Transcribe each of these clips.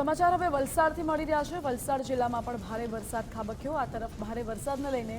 સમાચાર હવે વલસાડથી મળી રહ્યા છે. વલસાડ જિલ્લામાં પણ ભારે વરસાદ ખાબક્યો. આ તરફ ભારે વરસાદને લઈને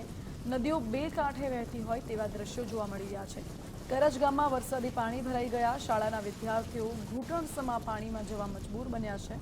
નદીઓ બે કાંઠે વહેતી હોય તેવા દ્રશ્યો જોવા મળી રહ્યા છે. કરજ ગામમાં વરસાદી પાણી ભરાઈ ગયા. શાળાના વિદ્યાર્થીઓ ઘૂંટણસમા પાણીમાં જવા મજબૂર બન્યા છે.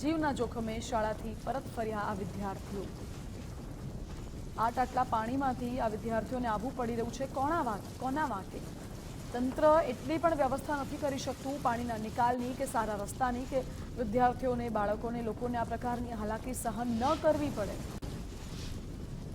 જીવના જોખમે શાળાથી પરત ફર્યા આ વિદ્યાર્થીઓ. આટ આટલા પાણીમાંથી આ વિદ્યાર્થીઓને આવવું પડી રહ્યું છે. કોના વાંકે કોના વાંકે? તંત્ર એટલી પણ વ્યવસ્થા નથી કરી શકતું પાણીના નિકાલની કે સારા રસ્તાની કે વિદ્યાર્થીઓને, બાળકોને, લોકોને આ પ્રકારની હાલાકી સહન ન કરવી પડે.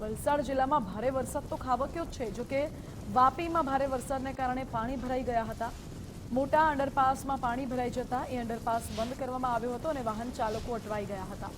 વલસાડ જિલ્લામાં ભારે વરસાદ તો ખાબક્યો જ છે. જોકે વાપીમાં ભારે વરસાદને કારણે પાણી ભરાઈ ગયા હતા. મોટા અંડરપાસમાં પાણી ભરાઈ જતા એ અંડરપાસ બંધ કરવામાં આવ્યો હતો અને વાહન ચાલકો અટવાઈ ગયા હતા.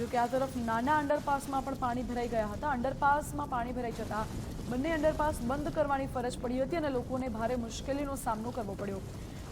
જોકે આ તરફ નાના અંડરપાસમાં પણ પાણી ભરાઈ ગયા હતા. અંડરપાસમાં પાણી ભરાઈ જતા બંને અંડરપાસ બંધ કરવાની ફરજ પડી હતી અને લોકોને ભારે મુશ્કેલીનો સામનો કરવો પડ્યો.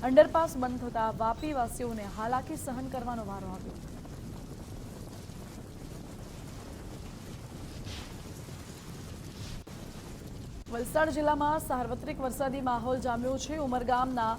અંડરપાસ બંધ થતાં વાપીવાસીઓને હાલાકી સહન કરવાનો વારો આવ્યો. વલસાડ જિલ્લામાં સાર્વત્રિક વરસાદી માહોલ જામ્યો છે. ઉમરગામના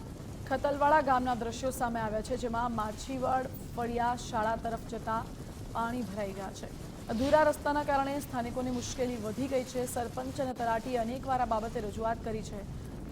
ખતલવાડા ગામના દ્રશ્યો સામે આવ્યા છે, જેમાં માછીવાડ, ફળિયા શાળા તરફ જતા પાણી ભરાઈ ગયા છે. અધૂરા રસ્તાના કારણે સ્થાનિકોની મુશ્કેલી વધી ગઈ છે. સરપંચ અને તલાટીએ અનેકવાર આ બાબતે રજૂઆત કરી છે.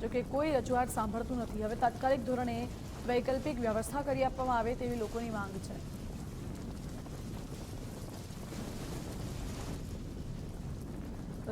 જોકે કોઈ રજૂઆત સાંભળતું નથી. હવે તાત્કાલિક ધોરણે વૈકલ્પિક વ્યવસ્થા કરી આપવામાં આવે તેવી લોકોની માંગ છે.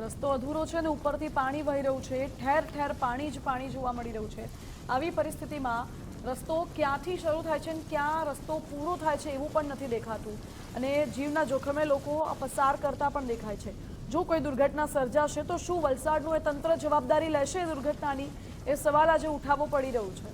રસ્તો અધૂરો છે અને ઉપરથી પાણી વહી રહ્યું છે. ઠેર ઠેર પાણી જ પાણી જોવા મળી રહ્યું છે. આવી પરિસ્થિતિમાં રસ્તો ક્યાંથી શરૂ થાય છે અને ક્યાં રસ્તો પૂરો થાય છે એવું પણ નથી દેખાતું. અને જીવના જોખમે લોકો પસાર કરતા પણ દેખાય છે. જો કોઈ દુર્ઘટના સર્જાશે તો શું વલસાડનું એ તંત્ર જવાબદારી લેશે દુર્ઘટનાની? એ સવાલ આજે ઉઠાવવો પડી રહ્યું છે.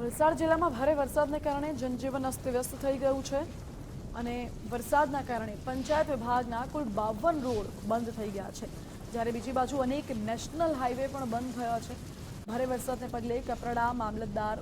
વલસાડ જિલ્લામાં ભારે વરસાદને કારણે જનજીવન અસ્તવ્યસ્ત થઈ ગયું છે. અને વરસાદના કારણે પંચાયત વિભાગના કુલ બાવન રોડ બંધ થઈ ગયા છે. જ્યારે બીજી બાજુ અનેક નેશનલ હાઈવે પણ બંધ થયા છે. ભારે વરસાદને પગલે કપરડા મામલતદાર,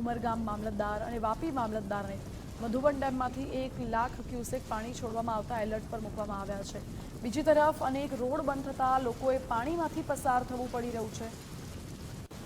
ઉમરગામ મામલતદાર અને વાપી મામલતદારને મધુબન ડેમમાંથી એક લાખ ક્યુસેક પાણી છોડવામાં આવતા એલર્ટ પર મૂકવામાં આવ્યા છે. બીજી તરફ અનેક રોડ બંધ થતાં લોકોએ પાણીમાંથી પસાર થવું પડી રહ્યું છે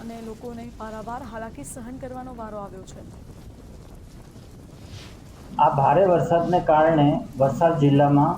અને લોકોને પારાવાર હાલાકી સહન કરવાનો વારો આવ્યો છે. આ ભારે વરસાદને કારણે વલસાડ જિલ્લામાં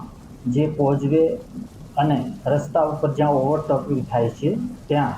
જે પહોંચવે અને રસ્તા ઉપર જ્યાં ઓવરટોપિંગ થાય છે, ત્યાં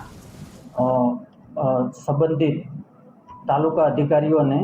સંબંધિત તાલુકા અધિકારીઓને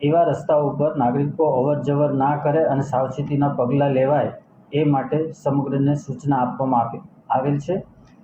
એવા રસ્તા ઉપર નાગરિકો અવર જવર ના કરે અને સાવચેતીના પગલાં લેવાય એ માટે સમગ્રને સૂચના આપવામાં આવી આવેલ છે.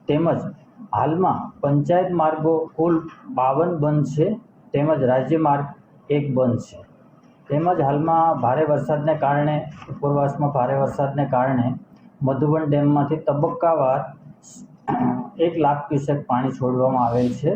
તેમજ હાલમાં પંચાયત માર્ગો કુલ બાવન બંધ છે, તેમજ રાજ્ય માર્ગ એક બંધ છે. તેમજ હાલમાં ભારે વરસાદને કારણે, ઉપરવાસમાં ભારે વરસાદને કારણે મધુબન ડેમમાંથી તબક્કાવાર એક લાખ ક્યુસેક પાણી છોડવામાં આવેલ છે.